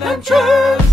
Adventures